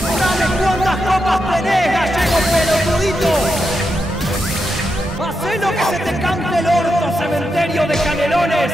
¡Dale cuántas copas tenés, gallego pelotudito! ¡Hacé lo que se te cante el orto, cementerio de canelones!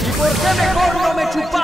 ¿Y por qué mejor no me chupás?